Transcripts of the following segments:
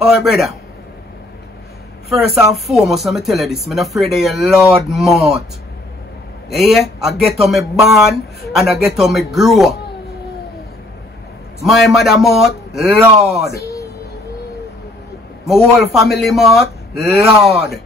Oh, brother. First and foremost, let me tell you this. I'm not afraid of your Lord mouth. Yeah? I get on me born and I get on me grow. My mother mouth, Lord. My whole family mouth, Lord.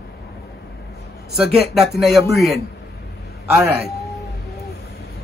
So get that in your brain. Alright.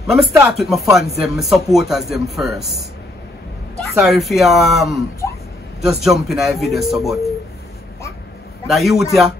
Let me start with my fans them, my supporters them first. Sorry for um just jump in a video so but the youth here,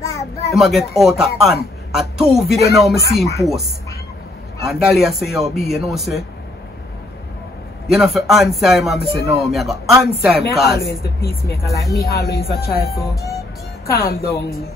he might get out of hand. A two video now me see him post. And Dahlia say, yo, B, you know, say, you know, for answer him, and I say, no, me I go answer him, Me cause, always the peacemaker. Like me always I try to calm down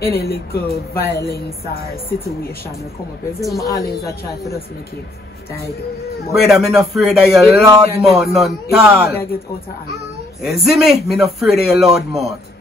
any little violence or situation will come up. You see, me always a try to just make it die down. Brother, me not afraid of your if loud media mouth, get- none tall. Eh, get out of hand. You see me? Me not afraid of your loud mouth.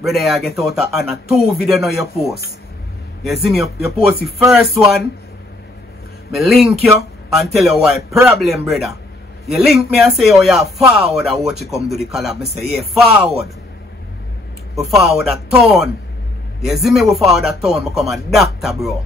Brother, I get out of hand. Two video now you post. You see me? You, you post the first one. Me link you and tell you why problem, brother. You link me and say, oh, yeah, forward. I watch you come do the collab. Me say, yeah, forward. We forward a ton. You see me? We forward a ton. I come a doctor, bro.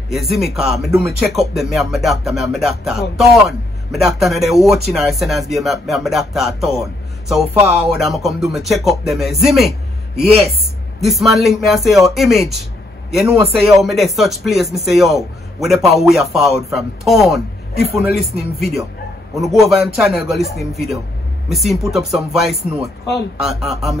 You see me? Cause me do me check up them. Me have my doctor. Me have my doctor Oh. ton. My doctor now they watching her sentence be me my doctor a ton. So forward I'm come do me check up them. Eh? See me? Yes. This man link me and say, yo, image. You know say, yo, me there such place. Me say, yo, we the power we are forward from town. If you no listening video. When you go over him channel, go listening video. Me see him put up some voice note Come. and, and, and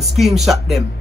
screenshot them.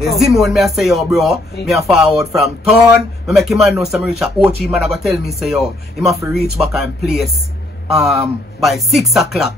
You see me when me I say yo bro, me a forward from town, me make him man know some reach a OG man I go tell me say yo, him have to reach back and place um by six o'clock.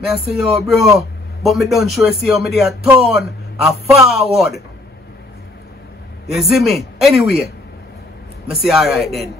Me I say yo bro, but me don't show sure see how me there turn a forward. You see me? Anyway, me say alright then.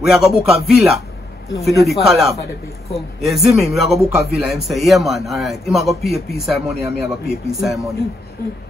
We are gonna book a villa No, me do the collab. You see me? We are gonna book a villa. Him say, yeah man, alright. Him a go pay a piece of money and me a go pay a piece of money.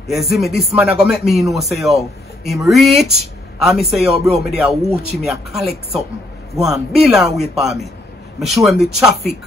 You see me? This man a go make me know say yo, him rich. And me say yo bro, me there watch him, me a collect something. Go and bill and wait for me. Me show him the traffic.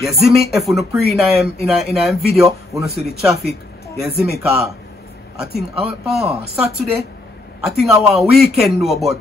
You see me? If you no pre in a in a in a video, you no see the traffic. You see me car? I think uh, Saturday. I think I want weekend though, but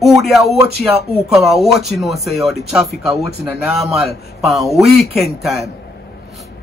who they are watching and who come and watching know say yo the traffic are watching a normal pan weekend time.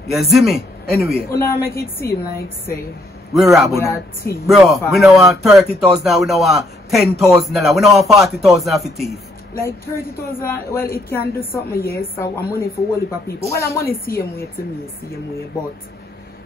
You see me? Anyway, Una make it seem like say we rob we are thief Bro, we don't want thirty thousand we don't want ten thousand we don't want forty thousand for thief. Like 30,000, well, it can do something, yes. So, I'm money for heap of people. Well, I'm money same way to me, same way. But,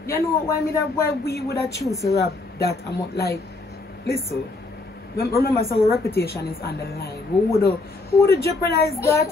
you know, why me that, why we would have choose to rob that amount, like, listen. Remember, so our reputation is on the line. Who would have, who would have jeopardized that?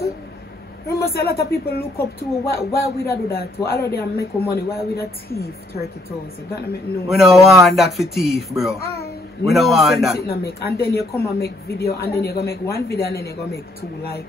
Remember, say a lot of people look up to why, why would I do that? Well, already I make money. Why would I thief 30,000? That don't make no We don't want that for thief, bro. Um, We don't no want that. No make. And then you come and make video, and then you gonna make one video, and then you gonna make two. Like,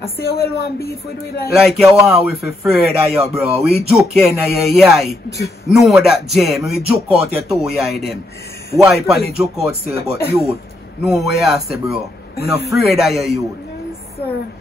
I say, well, one beef with we like. Like you want we for afraid of you, bro. We joke in your eye. know that, Jam. We joke out your two eye them. Wipe and the joke out still, but youth. Know what you say, bro. We not afraid of you, youth. Yes, sir.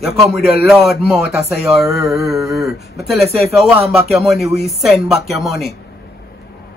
You come with a loud mouth and say you're. But tell you say if you want back your money, we send back your money.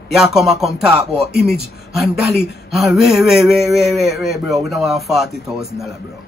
You come and come talk about image and Dolly and wait, wait, wait, wait, wait, wait, bro. We don't want forty thousand dollar, bro.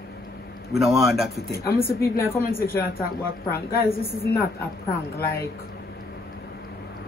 We don't want that for take. I'm see people in the comment section and talk about prank. Guys, this is not a prank. Like,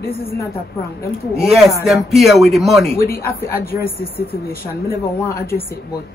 this is not a prank. Them two. Yes, them pay with the money. We have to address this situation. We never want to address it, but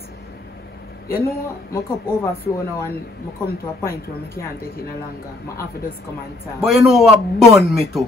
you know, my cup overflow now and I come to a point where I can't take it no longer. My have to just come and talk. But you know what burn me to?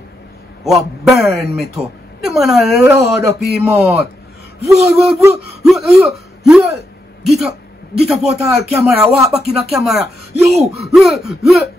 What burn me to? The man a load up. Bro, bro, bro, bro, yeah, yeah. Get up, get up out of the camera, walk back in the camera. Yo, yeah, yeah.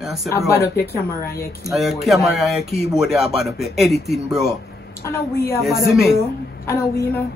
Yeah, I I bad up your camera and your keyboard. And your camera like, and your keyboard they are bad up your editing, bro. I know we are You bad up, me? bro. I know we know.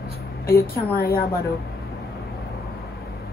And your camera you are bad up.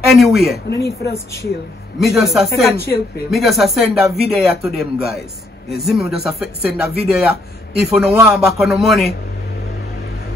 Anyway, You need for us chill. me just Chill. a Take a chill pill. me just a send a video to them guys. You see me, me just a send a video here. If you no want back on the money,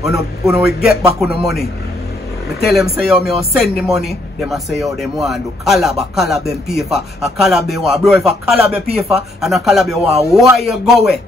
you no, will get back on the money. Me tell them say yo me send the money. Them a say yo them want do collab, a collab them pay for, a collab they want. Bro, if a collab pay for and a collab you want, why you go away?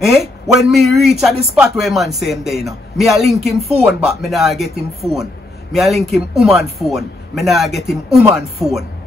Eh? When me reach at the spot where man say him there, you me a link him phone but me nah get him phone. Me a link him woman phone. Me nah get him woman phone.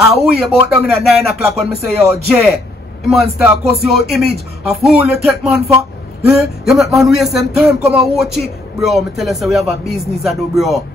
I we about down at 9 o'clock when me say, yo, Jay, the man start cause your image of who you take man for. Eh? You make man waste some time come and watch it. Bro, me tell you, so we have a business I do, bro.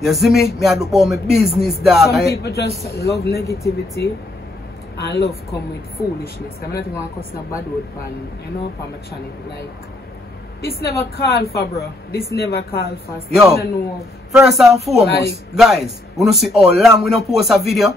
You see me? Me I do all my business, dog. Some I- people just love negativity and love come with foolishness. I'm not even cuss no bad word pan, you know, pan my channel. Like, this never call for, bro. This never call for. Yo. Know. First and foremost, guys, we don't see how long we don't post a video.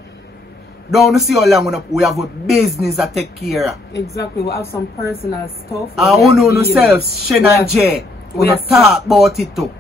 Don't see how long we, have a business that take care of. Exactly. We have some personal stuff. And we know yourselves, Shen we and Jay, we we don't are talk about it too.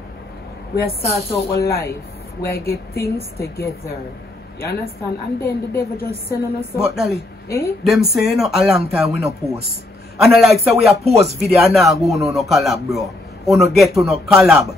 We start out our life. We get things together. You understand? And then the devil just send on us. But Dolly, eh? them say you know a long time we no post. And I like say we a post video and now go no no collab, bro. We no get to no collab.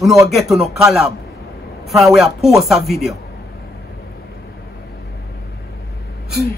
We no get to no collab. From we a post a video. And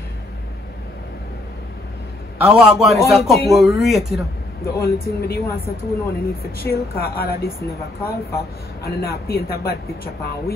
what go on The is a only couple thing- we rate, you know. The only thing me do want to say to know, they need for chill, cause all of this never call for, and not paint a bad picture upon we.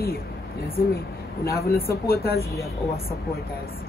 You see me? We don't have any supporters, we have our supporters.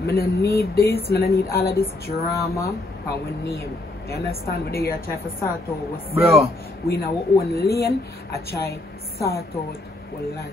Me no need this, me no need all of this drama on we name. You understand? We there here try to sort out ourselves. Bro. We in our own lane, I try sort out our life.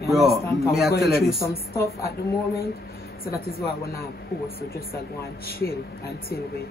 You Bro, understand? Cause I we're going through this. some stuff at the moment. So that is why we're not post. So just like go and chill until we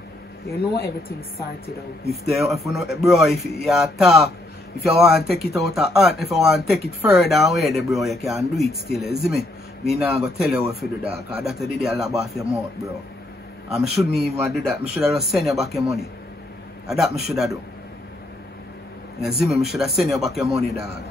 you know everything started out. If they if you know bro, if you talk, if you want to take it out of hand, if you want to take it further away the bro, you can do it still, you see me? Me not go tell you what to do that, cause that I did a lot off your mouth, bro. And I shouldn't even do that. I should have just send you back your money. And that I should have do. You see me? I should have send you back your money, dog.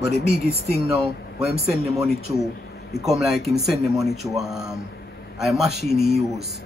But the biggest thing now, when him send the money to, it come like him send the money to um a machine he use.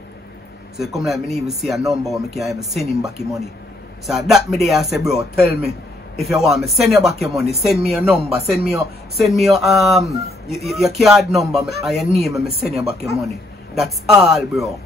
So come like me even see a number where me can even send him back the money. So that me there I say, bro, tell me if you want me send you back your money, send me your number, send me your send me your um your, your card number and your name and me send you back your money. That's all, bro.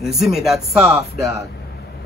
You see me? That's soft, dog.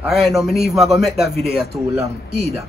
Alright, now me even gonna make that video too long either.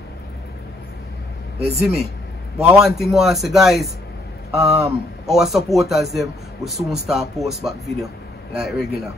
You see me? But one thing I say, guys, um, our supporters them will soon start post back video like regular.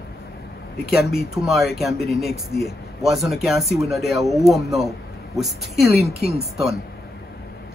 It can be tomorrow, it can be the next day. But as you can see, we're not there, we're home now. We're still in Kingston.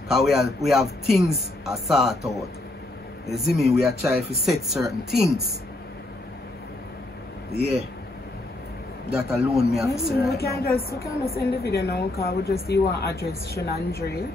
Cause we have, we have things to sort out. You see me? We are trying to set certain things. Yeah. That alone me have to say Mm, we can now. just we can just end the video now because we just do want address Shenandre.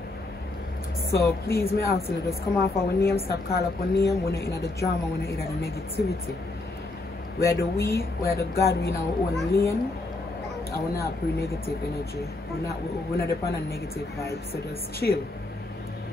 So please me ask you just come off our name, stop call up our name, we're not in the drama, we're not in the negativity. We're the we, we're the God, we in our own lane. I we're not pre negative energy. We're not we- we're not upon a negative vibe. So just chill.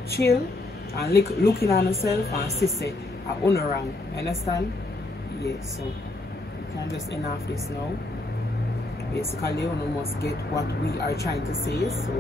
Chill and look looking at yourself and say I own around. You understand? Yeah, so we can just end off this now basically you must get what we are trying to say so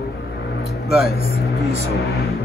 Guys, peace out.